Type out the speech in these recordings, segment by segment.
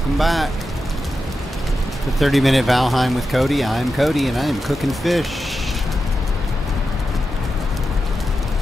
Welcome back to 30 Minute Valheim with Cody. I'm Cody and I am cooking fish.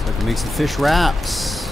So I can make some fish wraps.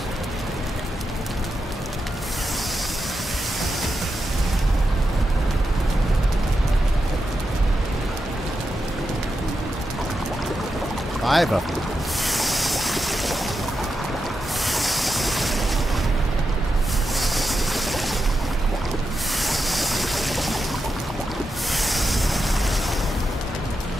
Five of them.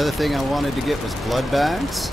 Other thing I wanted to get was blood bags.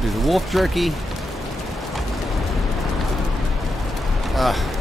Do the wolf jerky. Ah.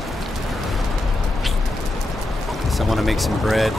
I want to make some bread.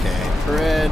Okay, bread.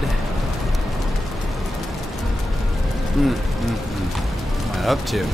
Mm, mm, mm. What am I up to?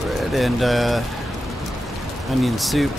Bread and uh, onion soup.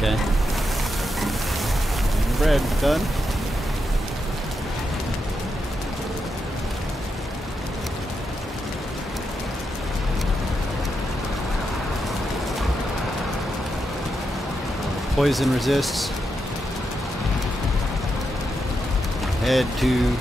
Okay. And bread done. Poison resists. Head to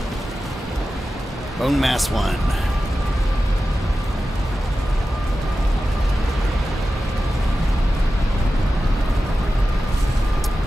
Bonemass one.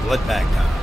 Blood bag time.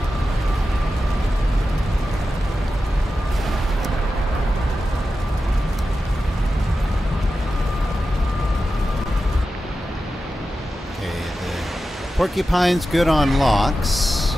Okay, the porcupine's good on Lox.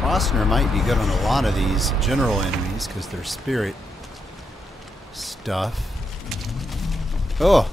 Frostner might be good on a lot of these general enemies because they're spirit stuff. Oh!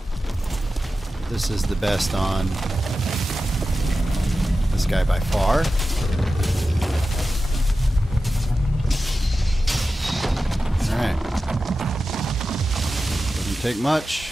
This is the best on this guy by far. Alright. Doesn't take much.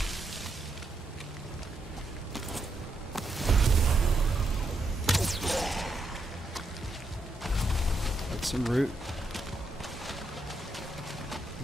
Get some root.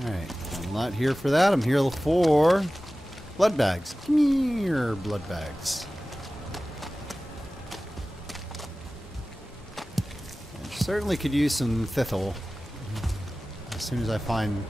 Alright. I'm not here for that. I'm here for blood bags. Come here, blood bags. I certainly could use some thistle mm-hmm, as soon as I find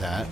that.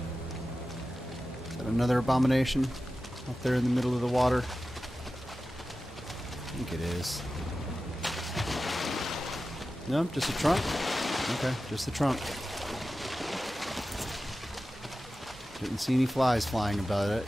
Is that another abomination up there in the middle of the water? I think it is. No, just a trunk? Okay, just the trunk. Didn't see any flies flying about it.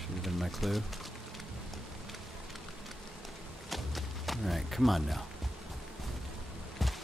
Should have been my clue. Alright, come on now.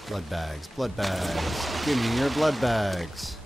Blood bags, blood bags. Give me your blood bags.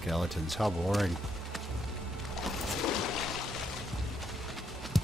Skeletons, how boring.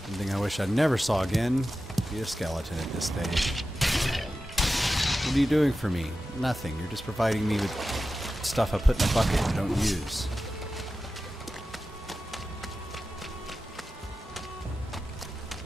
Something I wish I never saw again. Be a skeleton at this stage. What are you doing for me? Nothing. You're just providing me with stuff I put in a bucket and don't use.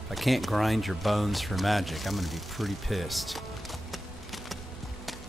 If I can't grind your bones for magic, I'm gonna be pretty pissed.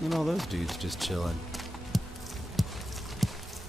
At all those dudes just chilling.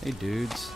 Hey dudes.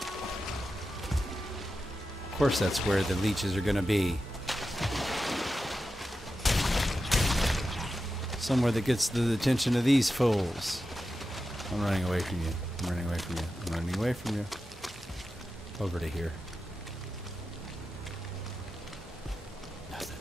Of course that's where the leeches are gonna be. Somewhere that gets the attention of these fools. I'm running away from you. I'm running away from you. I'm running away from you. Over to here. Nothing.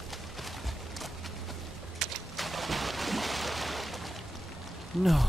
No.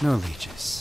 No leeches.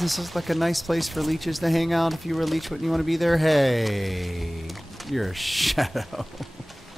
Doesn't like a nice place for leeches to hang out? If you were a leech, wouldn't you want to be there? Hey, you're a shadow.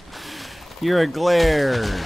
you're a glare.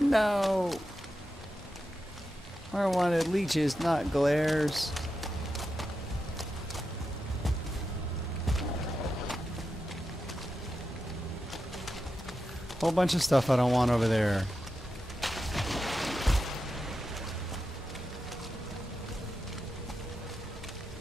No. I wanted leeches, not glares. Whole bunch of stuff I don't want over there.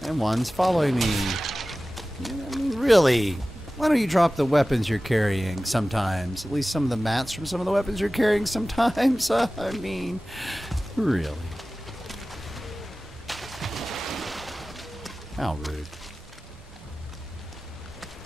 And one's following me. Really? Why don't you drop the weapons you're carrying sometimes? At least some of the mats from some of the weapons you're carrying sometimes. I mean, really? How rude.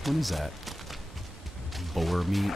What is that? Boar meat?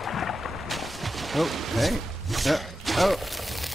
Oh, hey. Uh, oh.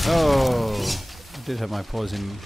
Oh. I did have my poison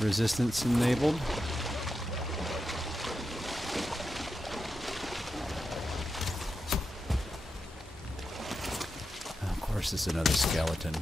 resistance enabled. Of course, it's another skeleton.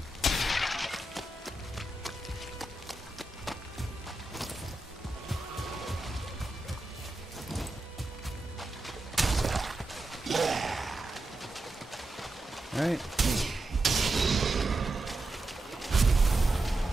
Alright.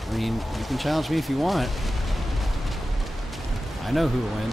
I mean, you can challenge me if you want. I know who will win.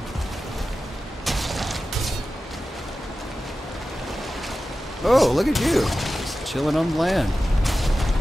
Oh, look at you. Chilling on land.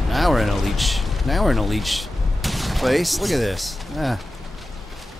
Now we're in a leech. Now we're in a leech place. Look at this. Ah.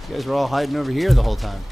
You guys were all hiding over here the whole time.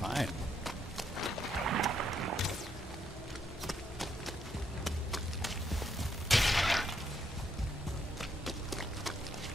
Fine.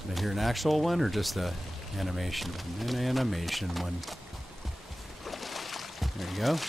Did I hear an actual one or just a animation one? An animation one. There you go.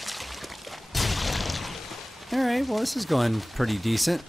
Alright, well this is going pretty decent.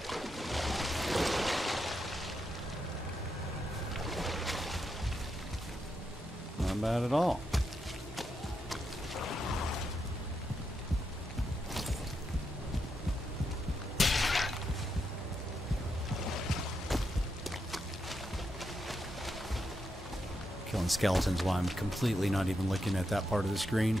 Skeletons while I'm completely not even looking at that part of the screen.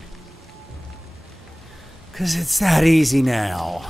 Because it's that easy now.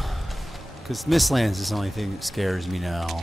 Because Mistlands is the only thing that scares me now.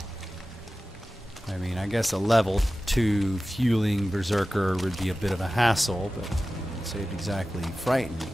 I mean, I guess a level 2 Fuling Berserker would be a bit of a hassle, but I'd say it exactly frighten me.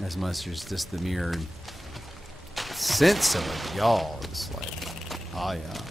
As much as just the mere sense of it, y'all. It's like, oh yeah,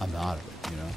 I'm out of it, you know?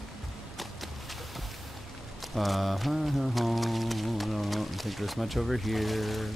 Uh, I don't think there's much over here.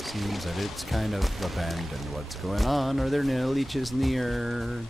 Seems that it's kind of abandoned. What's going on? Are there no leeches near?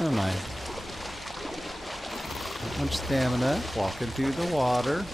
Oh my. Not much stamina. Walking through the water.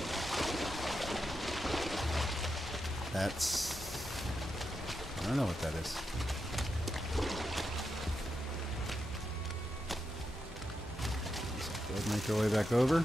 That's... I don't know what that is. Make our way back over.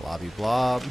Blobby blob.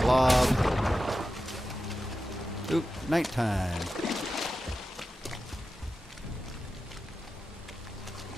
Blob. Oop, nighttime.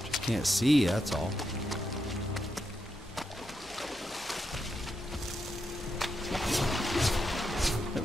Just can't see, that's all.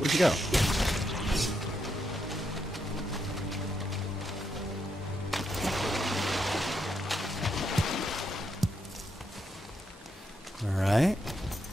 Where'd you go? Alright.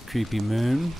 Creepy moon.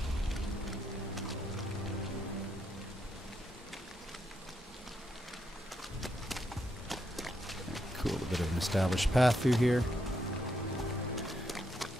Cool, a bit of an established path through here.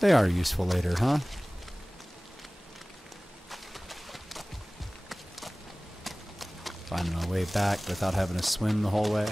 They are useful later, huh? Finding my way back without having to swim the whole way.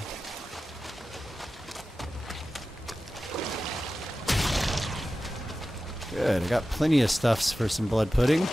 Good, I got plenty of stuffs for some blood pudding.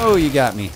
Oh, you got me.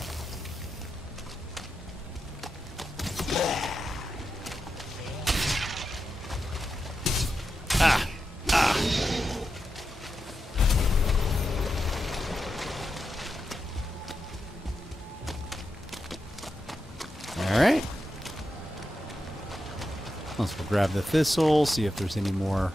The thistle, see if there's any more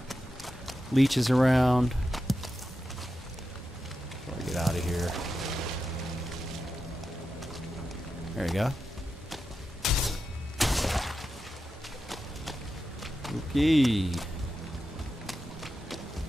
leeches around. Before I get out of here. There we go. Okay.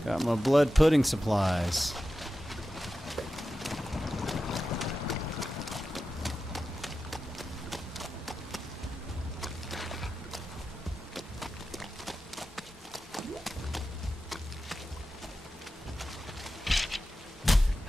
Got my blood pudding supplies.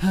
He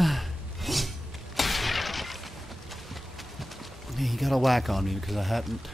got a whack on me because I hadn't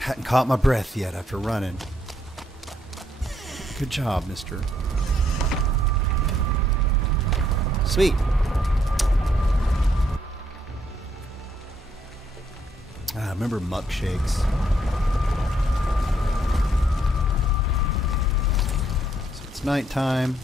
hadn't caught my breath yet after running. Good job, mister. Sweet. Ah, I remember muckshakes. So it's nighttime.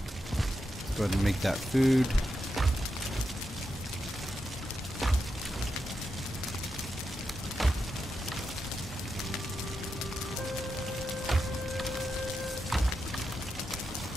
Go ahead and make that food.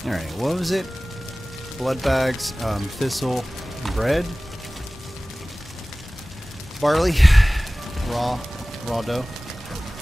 Alright, what was it? Blood bags, um, thistle, bread, barley, raw, raw dough,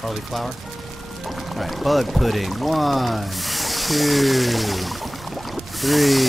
barley flour. Alright, bug pudding. One, two, three.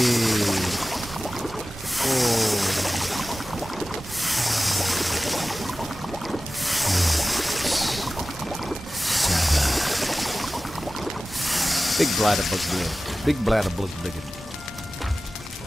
Big bladder bug blood. Big bladder bug blood.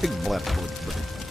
Big bladder bug.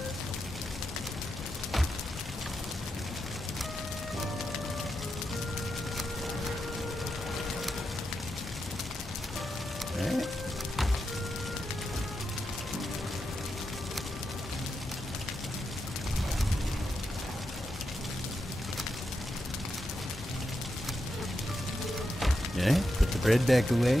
Back away.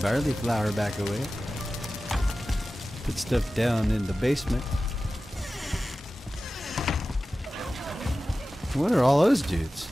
barley flour back away. Put stuff down in the basement. What are all those dudes?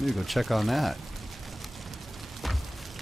Need to go check on that.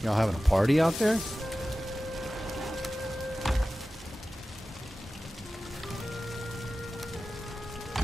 Y'all having a party out there?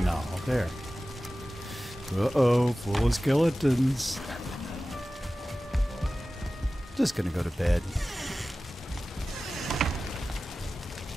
No, there. Uh-oh, full of skeletons. Just gonna go to bed.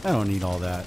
I don't need all that.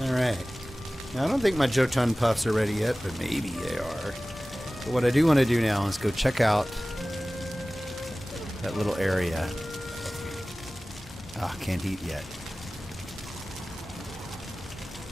Alright. Now, I don't think my Jotun puffs are ready yet, but maybe they are. But what I do want to do now is go check out that little area. Ah, can't eat yet.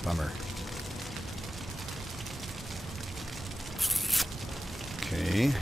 Bummer. Okay.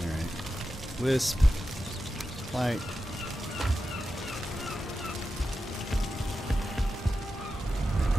Alright. Wisp. Light.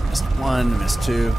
Missed one, missed two.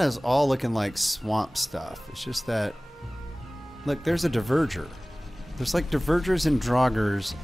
Is all looking like swamp stuff. It's just that... Look, there's a Dvergr. There's like Dvergrs and Draugrs.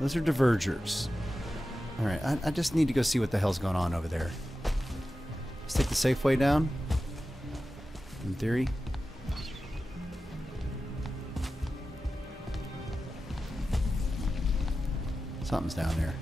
Those are Dvergrs. Alright, I, I just need to go see what the hell's going on over there. Let's take the safe way down. In theory. Something's down there.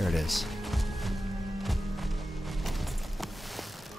Here it is.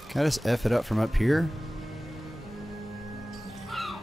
Can I just F it up from up here? I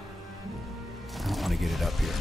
don't want to get it up here.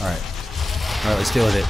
Alright. Alright, let's deal with it.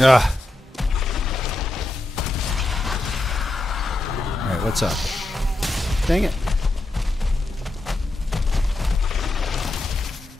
Ugh. What's up? Dang it.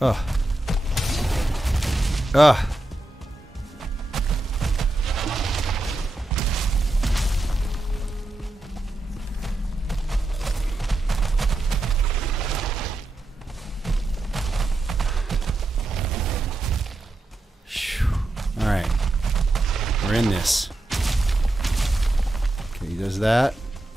Ugh. Ugh.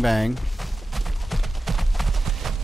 Bang, bang.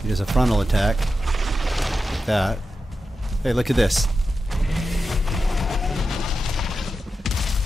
He does a frontal attack. Like that. Hey, look at this.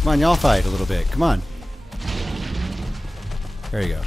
Come on, y'all fight a little bit. Come on. There you go.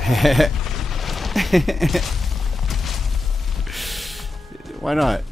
Why not?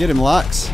Get him, Lux.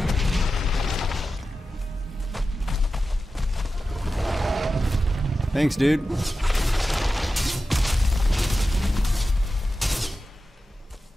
Thanks, dude.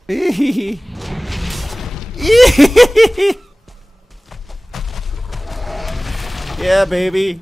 yeah, baby.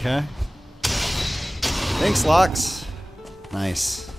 Okay. Thanks, Lox. Nice.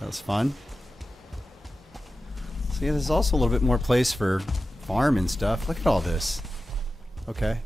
That was fun. So yeah, there's also a little bit more place for farm and stuff. Look at all this. Okay.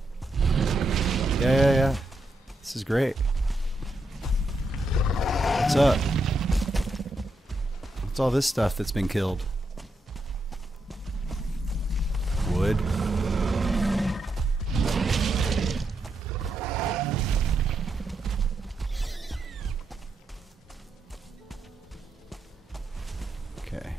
Yeah, yeah, yeah. This is great. What's up? What's all this stuff that's been killed?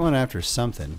Going after something.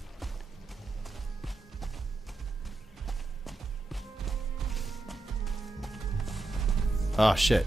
Oh shit.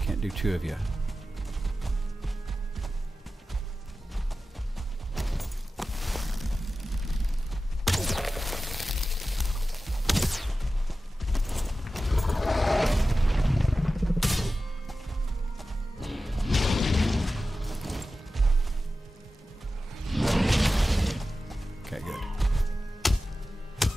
Can't do two of you.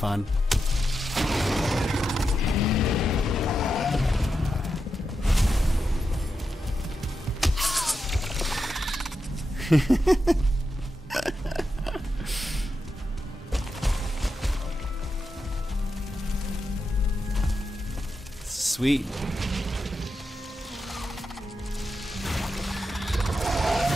Fun. Sweet.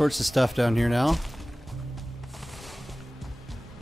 Sorts of stuff down here now.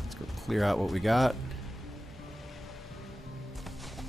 Let's go clear out what we got.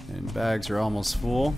And bags are almost full.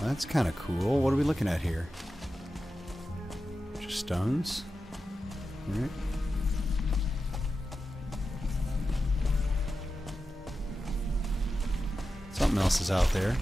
That's kind of cool. What are we looking at here? Just stones? Alright. Something else is out there.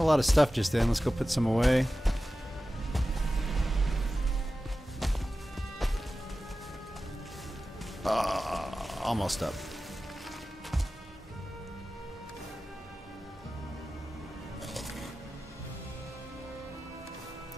Got a lot of stuff just in. Let's go put some away. Uh, almost up.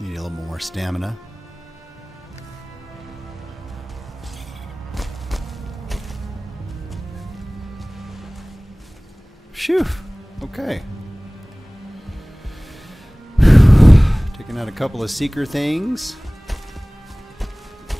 Need a little more stamina. Couple of seeker things.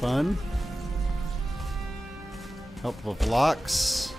Fun. Help of Lox.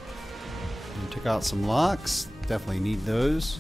Took out some Lox. Definitely need those.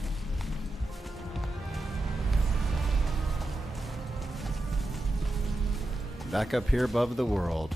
Back up here above the world.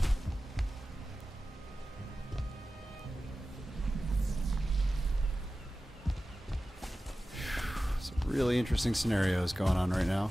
Some really interesting scenarios going on right now.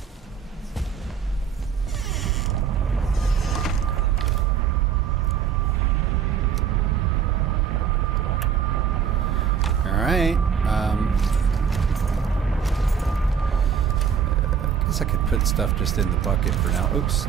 Stuff just in the bucket for now. Oops.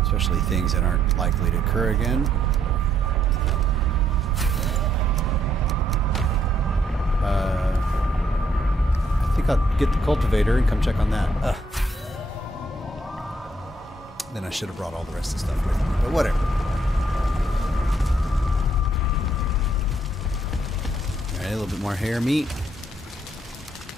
Especially things that aren't likely to occur again. Uh, I think I'll get the cultivator and come check on that. Ugh. Then I should have brought all the rest of the stuff with me, but whatever. Alright, a little bit more hare meat.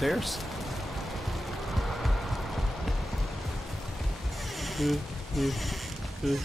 Upstairs. There we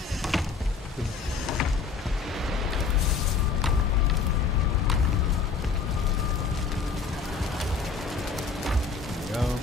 go.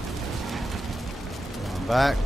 On back.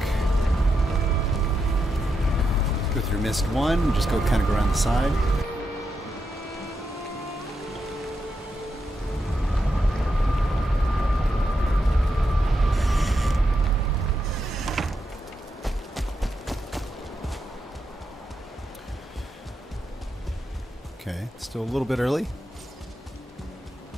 Go through mist one, just go kind of go around the side. Still a little bit early.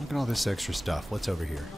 Look at all this extra stuff. What's over here?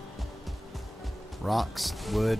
Rocks, wood.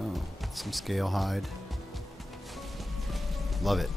Oh, some scale hide. Love it.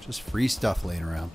Just free stuff laying around.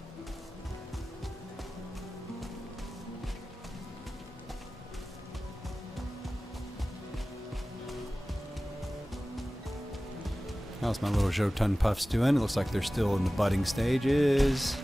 How's my little Jotun puffs doing? It looks like they're still in the budding stages.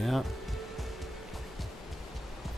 Yeah.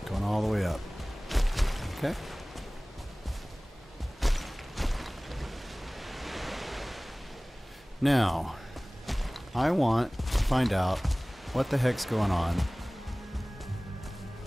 Going all the way up. Okay. Now, I want to find out what the heck's going on.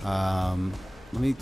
Um, let me.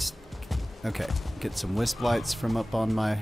Okay, get some wisp lights from up on my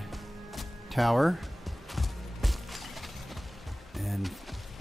tower. And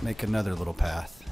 make another little path.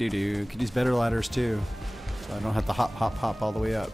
Do do. Could use better ladders too. So I don't have to hop hop hop all the way up.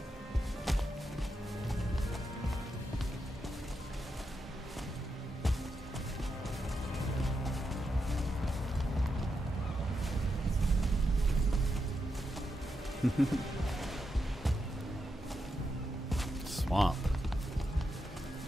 Swamp.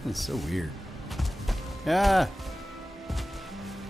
That's so weird. Yeah.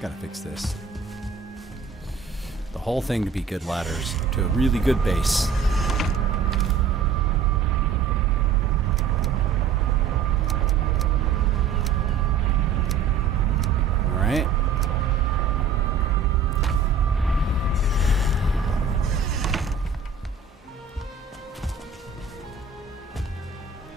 Gotta fix this. Whole thing to be good ladders to a really good base.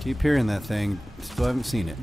Keep hearing that thing. Still haven't seen it.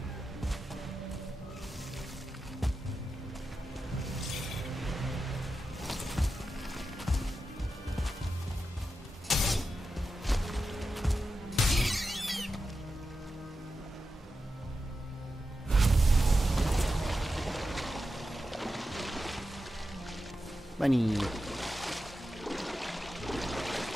Bunny.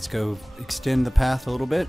Let's go extend the path a little bit.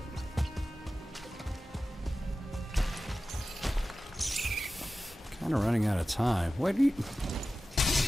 Kind of running out of time. What you...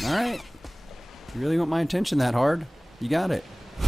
All right. You really want my attention that hard? You got it. I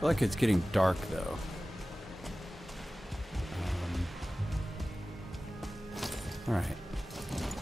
feel like it's getting dark though. Um, all right.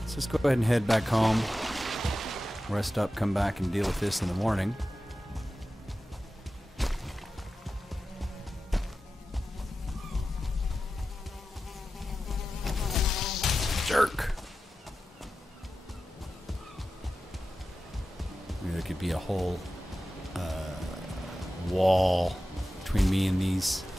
Let's just go ahead and head back home rest up, come back and deal with this in the morning.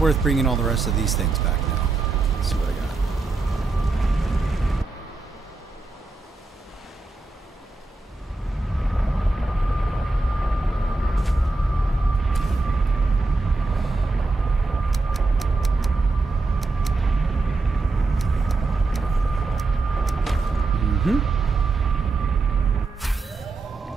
Worth bringing all the rest of these things back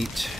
Meat.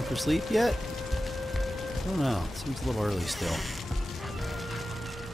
Time for sleep yet? I don't know. Seems a little early still.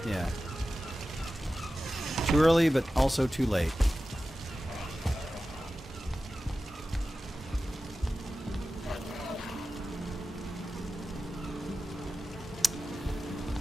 Yeah. Too early, but also too late.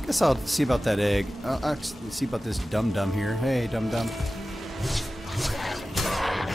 Guess I'll see about that egg. Uh, I'll see about this dum dum here. Hey, dum dum.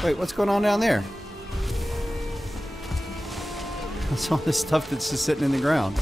Wait, what's going on down there? What's all this stuff that's just sitting in the ground?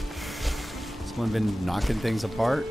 Someone been knocking things apart?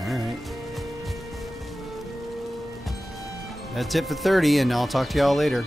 Alright. That's it for 30, and I'll talk to y'all later.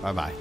Bye bye.